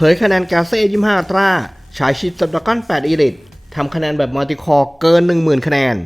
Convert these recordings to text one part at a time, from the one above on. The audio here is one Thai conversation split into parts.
เผยคะแนนกาเซ่25ตราใช้ชิป Snapdragon 8 Elite ทำคะแนนแบบมัลติคอร์เกิน 10,000 คะแนน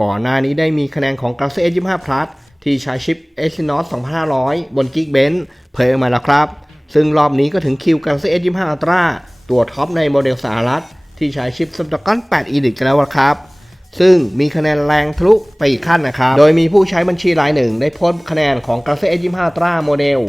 ก่อนหน้านี้ได้มีคะแนนของ Galaxy S25 Plus ที่ใช้ชิป Exynos 2500 บน Geekbench เผยออกมาแล้วครับ ซึ่งรอบนี้ก็ถึงคิว Galaxy S25 Ultra ตัวท็อปในโมเดลสหรัฐ ที่ใช้ชิป Snapdragon 8 Elite กันแล้วครับ ซึ่งมีคะแนนแรงทะลุไปอีกขั้นนะครับ โดยมีผู้ใช้บัญชีรายหนึ่งได้โพสต์คะแนนของ Galaxy S25 Ultra โมเดล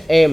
SM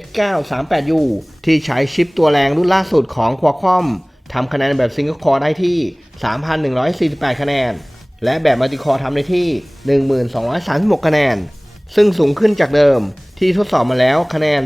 S938U ที่ใช้ชิปตัวแรงรุ่นล่าสุดของ Qualcomm ทำคะแนนแบบซิงเกิลคอร์ได้ที่ 3,148 คะแนน และแบบมัลติคอร์ทำได้ที่ 1,236 คะแนน ซึ่งสูงขึ้นจากเดิมที่ทดสอบมาแล้วคะแนน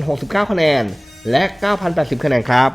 3,069 คะแนน และ 9,080 คะแนนครับ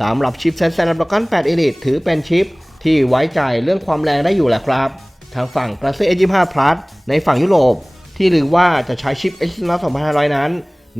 สำหรับชิปเซน Snapdragon 8 Elite ถือเป็นชิป ที่ไว้ใจเรื่องความแรงได้อยู่แหละครับ ทางฝั่ง Galaxy S25 Plus ในฝั่งยุโรป ที่หรือว่าจะใช้ชิป Exynos 2500 นั้น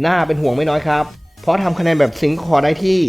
น่าเป็นห่วงไม่น้อยครับ เพราะทำคะแนนแบบซิงค์คอร์ได้ที่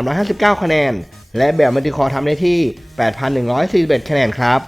2,359 คะแนน และแบบมัลติคอร์ทำได้ที่ 8,141 คะแนนครับ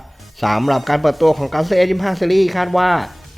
สำหรับการเปิดตัวของ Galaxy S25 Series คาดว่า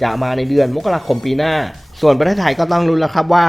จะมาในเดือนมกราคมปีหน้า ส่วนประเทศไทยก็ต้องลุ้นแล้วครับว่า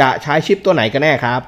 จะใช้ชิปตัวไหนกันแน่ครับ